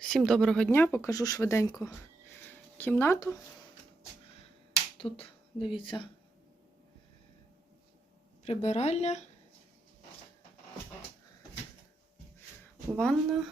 Всім доброго дня, покажу швиденько кімнату. Тут, дивіться, прибиральня, ванна.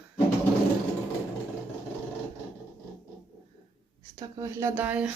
Ось так виглядає.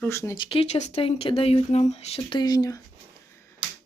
Рушнички частенькі дають нам щотижня.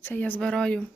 Це я збираю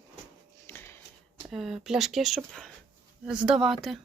е, пляшки, щоб здавати.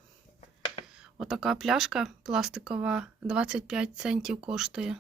Отака пляшка пластикова 25 центів коштує.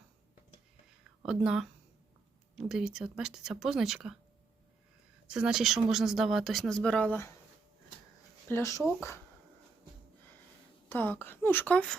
Одна. Дивіться, от бачите, ця позначка. Це значить, що можна здавати. Ось назбирала пляшок. Так, ну, шкаф.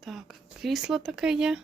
Так, крісло таке є.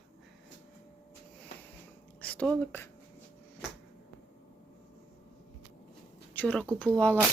Столик. Вчора купувала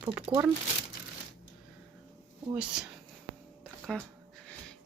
попкорн. Ось така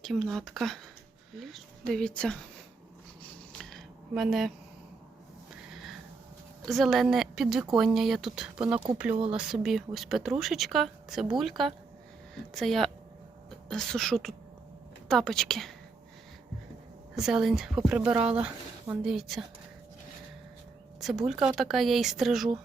кімнатка. Дивіться, в мене зелене підвіконня. Я тут понакуплювала собі ось петрушечка, цибулька. Це я сушу тут тапочки. Зелень поприбирала. Вон дивіться. Цибулька така, я її стрижу.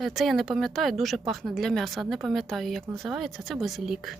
Е, Це я не пам'ятаю, дуже пахне для м'яса. Не пам'ятаю, як називається. Це базилік.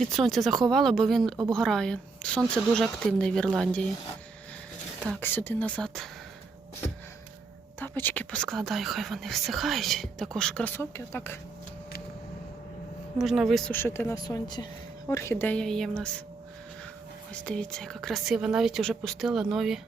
Від сонця заховала, бо він обгорає. Сонце дуже активне в Ірландії. Так, сюди назад. Тапочки поскладаю, хай вони всихають. Також кросовки отак. Можна висушити на сонці. Орхідея є в нас. Ось дивіться, яка красива. Навіть вже пустила нові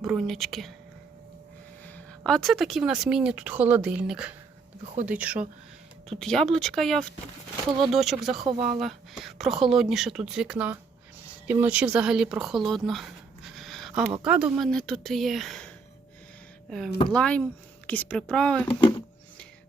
бруньочки. А це такий в нас міні тут холодильник. Виходить, що тут яблучка я в холодочок заховала. Прохолодніше тут з вікна. І вночі взагалі прохолодно. Авокадо в мене тут є. ем, Лайм, якісь приправи.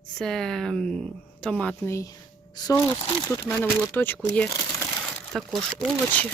Це ем, томатний соус. І тут в мене в лоточку є також овочі.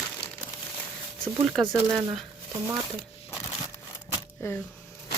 Цибулька зелена, томати.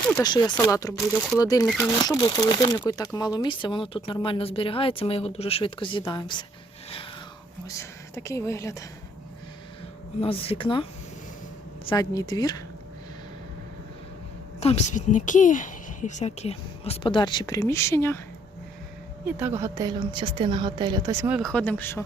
Ну, те, що я салат роблю. Я в холодильник не ношу, бо в холодильнику і так мало місця, воно тут нормально зберігається, ми його дуже швидко з'їдаємо все. Ось такий вигляд. У нас з вікна, задній двір. Там смітники і всякі господарчі приміщення. І так готель, он, частина готеля. Тобто ми виходимо, що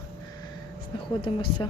знаходимося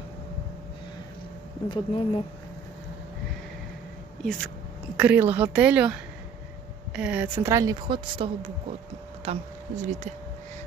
в одному із крил готелю. Е, Центральний вход з того боку, там, звідти.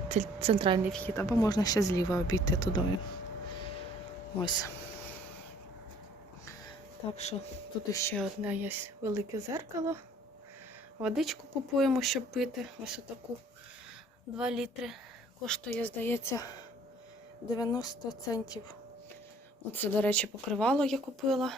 Це центральний вхід, або можна ще зліва обійти туди. Ось. Так що тут ще одне є велике зеркало. Водичку купуємо, щоб пити. Ось отаку 2 літри. Коштує, здається, 90 центів. Оце, до речі, покривало я купила.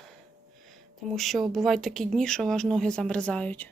Тому що бувають такі дні, що аж ноги замерзають.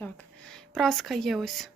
Так, праска є ось.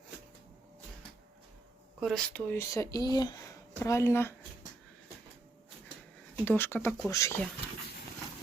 Користуюся. І пральна дошка також є.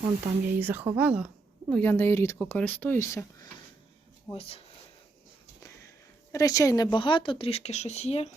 Вон там я її заховала. Ну, я нею рідко користуюся. Ось. Речей небагато, трішки щось є.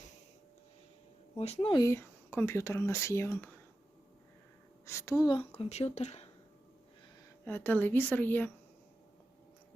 Ось, ну і комп'ютер у нас є. Вон. Стуло, комп'ютер. Е, Телевізор є.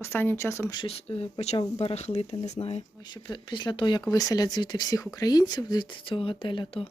Останнім часом щось е, почав барахлити, не знаю. Що після того, як виселять звідти всіх українців звідти цього готеля, то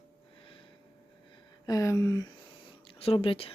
ем, зроблять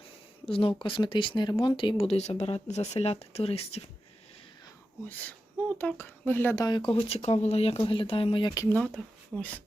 знову косметичний ремонт і будуть забирати, заселяти туристів. Ось. Ну, так виглядає, кого цікавило, як виглядає моя кімната. Ось.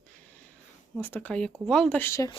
У нас така є кувалда ще.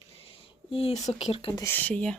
І сокирка десь ще є.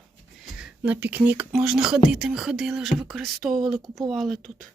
На пікнік можна ходити. Ми ходили, вже використовували, купували тут.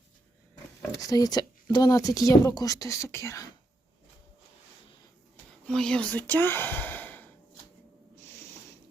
Здається, 12 євро коштує сокира. Моє взуття.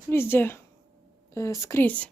Везде е, скрізь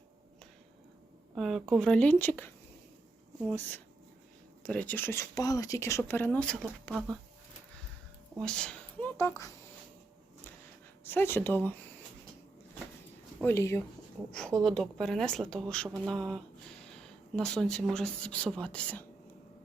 е, ковролінчик. Ось. До речі, щось впало, тільки що переносила, впало. Ось. Ну так. Все чудово. Олію в холодок перенесла, того що вона на сонці може зіпсуватися.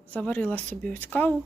Заварила собі ось каву.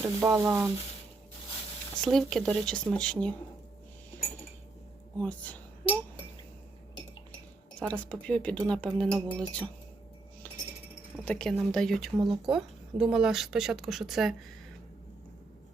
Придбала сливки, до речі, смачні. Ось. Ну, зараз поп'ю і піду, напевне, на вулицю. Отаке нам дають молоко. Думала спочатку, що це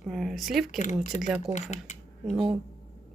е, слівки, ну, ці для кофе. Ну,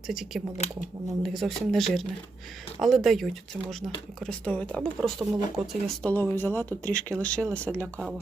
це тільки молоко, воно в них зовсім не жирне. Але дають, це можна використовувати. Або просто молоко. Це я столове взяла, тут трішки лишилося для кави.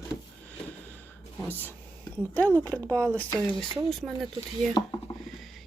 Ось. Нутеллу придбали, соєвий соус в мене тут є.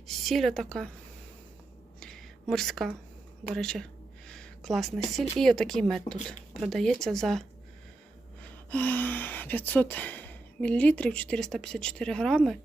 Сіль така морська. До речі, класна сіль. І отакий мед тут продається за 500 мл, 454 грами.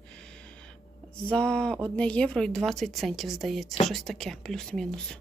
За 1 євро і 20 центів, здається, щось таке, плюс-мінус.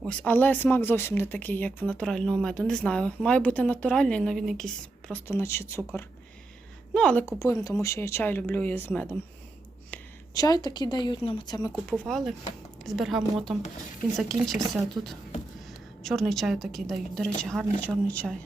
Ось, але смак зовсім не такий, як в натурального меду. Не знаю. Має бути натуральний, але він якийсь просто наче цукор. Ну, але купуємо, тому що я чай люблю із медом. Чай такий дають нам, це ми купували з бергамотом. Він закінчився, а тут чорний чай такий дають. До речі, гарний чорний чай.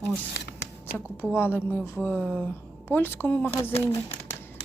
Ось, це купували ми в польському магазині.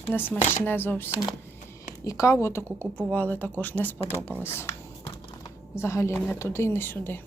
Не смачне зовсім. І каву таку купували, також не сподобалось. Взагалі не туди і не сюди.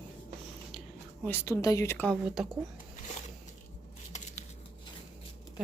Ось тут дають каву таку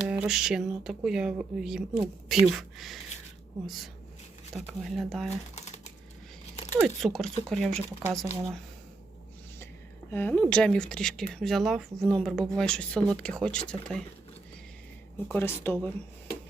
е, розчинну. Таку я їм, ну, пів. Ось так виглядає. Ну і цукор. Цукор я вже показувала. Е, ну, джемів трішки взяла в номер, бо буває щось солодке хочеться, та й використовуємо.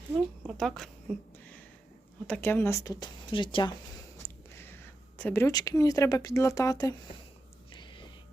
Ну, отак. Отаке в нас тут життя. Це брючки мені треба підлатати.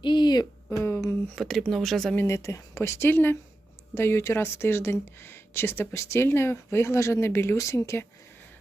І е, потрібно вже замінити постільне. Дають раз в тиждень чисте постільне, виглажене, білюсіньке.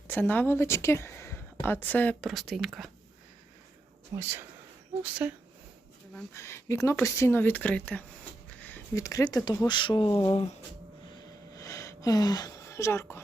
Це наволочки, а це простинька. Ось. Ну, все. Вікно постійно відкрите. Відкрите того, що е, жарко.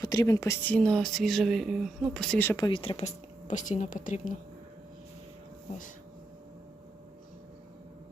Потрібен постійно свіже, ну, свіже повітря постійно потрібно. Ось.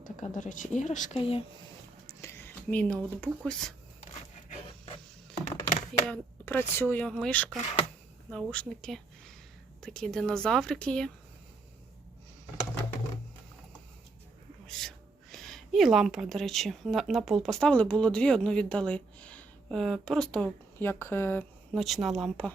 Така, до речі, іграшка є. Мій ноутбук ось. Я працюю, мишка, наушники. Такі динозаврики є. Ось. І лампа, до речі, на, на пол поставили, було дві, одну віддали. Е, просто як е, ночна лампа.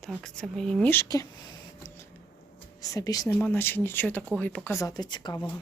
Так, це мої ніжки. Все більш нема, наче нічого такого і показати цікавого.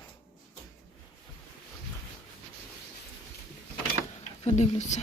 Подивлюся,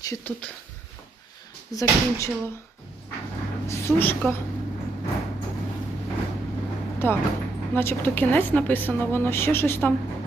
чи тут закінчила сушка. Так, начебто кінець написано, воно ще щось там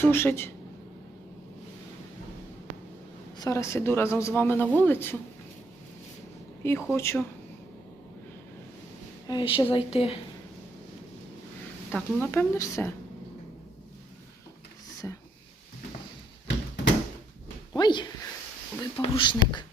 сушить. Зараз іду разом з вами на вулицю і хочу е, ще зайти. Так, ну напевне все. Все. Ой, випав рушник.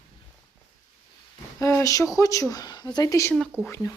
Е, що хочу, зайти ще на кухню.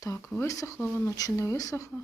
Так, висохло воно чи не висохло?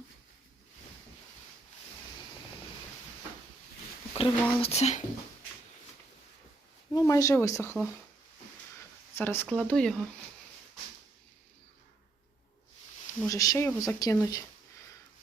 Покривало це. Ну, майже висохло. Зараз складу його. Може ще його закинуть.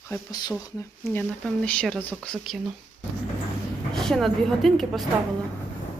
Хай посохне. Ні, напевне, ще разок закину. Ще на дві годинки поставила.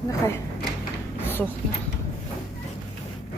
Нехай сохне.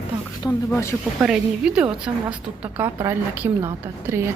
Так, хто не бачив попереднє відео, це у нас тут така пральна кімната. Три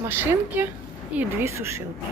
машинки і дві сушилки.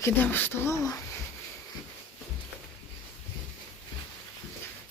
Так, ідемо в столову.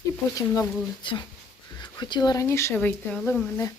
І потім на вулицю. Хотіла раніше вийти, але в мене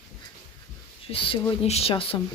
щось сьогодні з часом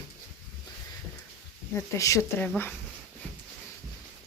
не те, що треба.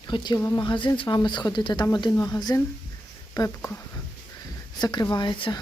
Хотіла в магазин з вами сходити. Там один магазин, Пепко, закривається.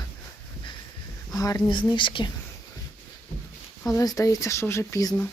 Гарні знижки. Але здається, що вже пізно.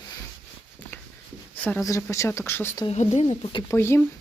Зараз вже початок 6 години, поки поїм,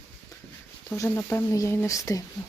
то вже, напевно, я й не встигну.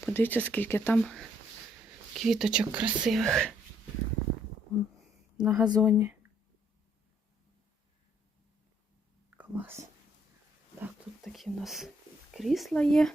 Подивіться, скільки там квіточок красивих. На газоні. Клас. Так, тут такі у нас крісла є.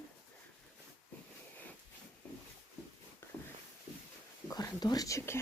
Коридорчики.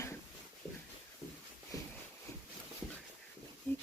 І Там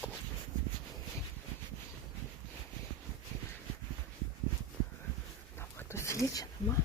хтось є чи нема?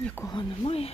Нікого немає.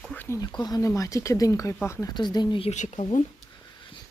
Кухні нікого немає. Тільки динькою пахне. Хтось диню їв чи кавун.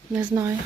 Не знаю.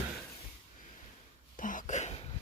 Так,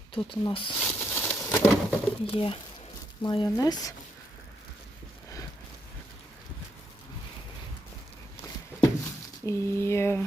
тут у нас є майонез. І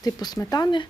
типу сметани.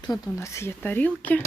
Тут у нас є тарілки.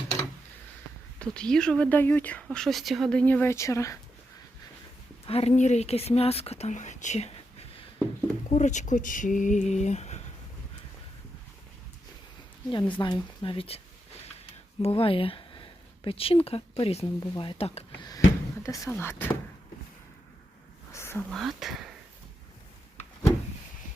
Тут їжу видають о 6 годині вечора. Гарніри, якесь м'яско там, чи курочку, чи я не знаю, навіть буває печінка, по-різному буває. Так, а де салат? Салат.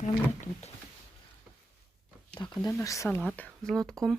Певно тут. Так, а де наш салат з лотком?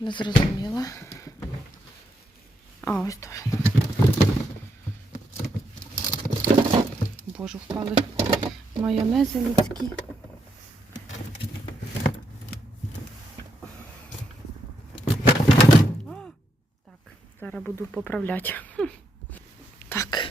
Не зрозуміла. А, ось то він. Боже, впали майонези людські. Так, зараз буду поправляти. Так,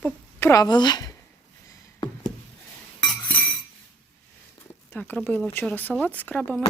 поправила. Так, робила вчора салат з крабами,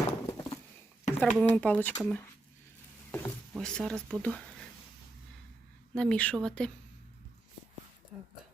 з крабовими паличками. Ось зараз буду намішувати. Так,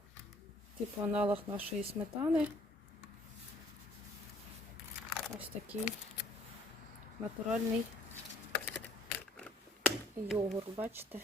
типу аналог нашої сметани. Ось такий натуральний йогурт, бачите?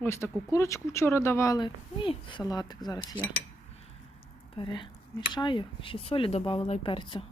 Ось таку курочку вчора давали. І салатик зараз я перемішаю. Ще солі додавала і перцю.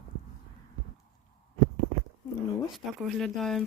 Ну, ось так виглядає.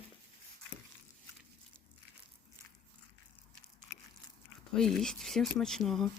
Хто їсть, всім смачного.